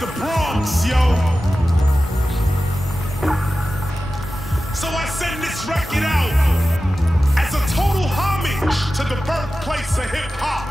the Bronx, yo. So I send this record out as a total homage to the birthplace of hip hop.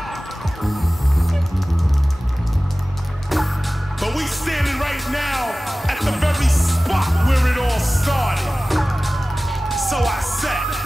But we standing right now at the very spot where it all started. So I said,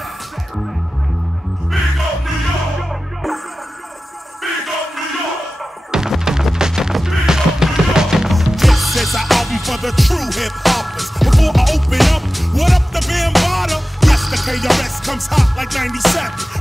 the true hip hoppers. Before I open up, what up the Bambaataa? Yes, the KRS comes hot like 97.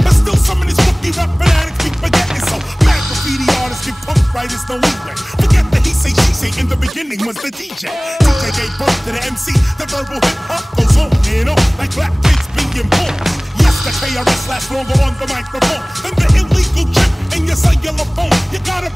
But still, some of these rookie rap fanatics keep forgetting. So, bad graffiti artists get punk writers no leeway. Forget the he say, she say, in the beginning was the DJ. DJ gave birth to the MC. The verbal hip hop goes on and on like black kids being born. Yes, the KRS lasts longer on the microphone than the illegal chip in your cellular phone. You got a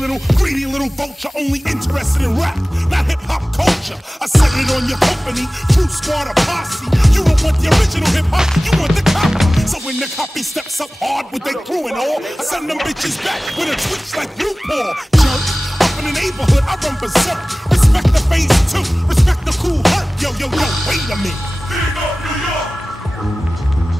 little, greedy little vulture only interested in rap, not hip hop culture. I set it on your company, Fruit Squad or posse. You don't want the original hip hop, you want the copy. So when the copy steps up hard with they crew and all, I send them bitches back with a twitch like Newport. Jerk. Up in the neighborhood, I run berserk. Respect the phase two, respect the Kool Herc. Yo, yo, yo, wait a minute. Big up New York.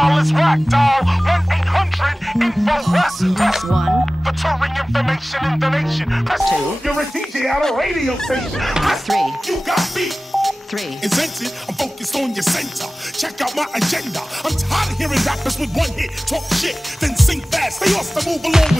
Style is ragdoll, 1-800-INFO West. Press One, for touring information and donation. Press Two. You're a DJ at a radio station. Press Three. You got me. three, Invented, I'm focused on your center. Check out my agenda. I'm tired of hearing rappers with one hit, talk shit, then sing fast. They also move along with they bitch ass.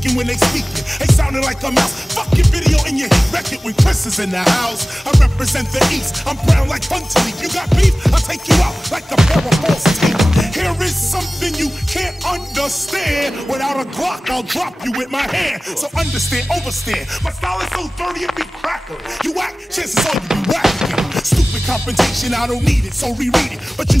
When they speaking, they sounding like a mouse. Fuck your video and your record when Chris is in the house. I represent the East. I'm brown like Bunty. You got beef? I'll take you out like a pair of false teeth. Here is something you can't understand. Without a Glock, I'll drop you with my hand. So understand, overstand. My style is so dirty it be crackling. You act, chances are you be whacking. Stupid confrontation, I don't need it, so reread it. But you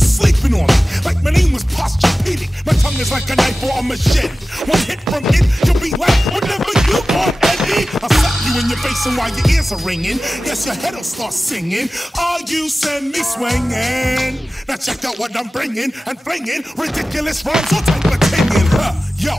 sleeping on me, like my name was posturepedic. My tongue is like a knife or a machete. One hit from it, you'll be like whatever you want, Eddie. I'll slap you in your face and while your ears are ringing, yes, your head'll start singing. Are you send me swinging? Now check out what I'm bringing and flinging ridiculous rhymes, all type of tinging, huh? Yo.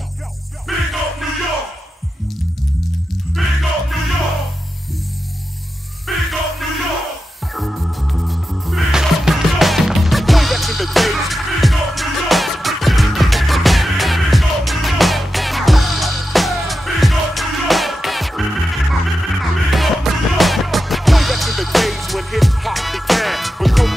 Big up New York. Big up New York. Big up New York. Big up New York. Way back in the days.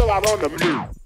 Chill out on the mute.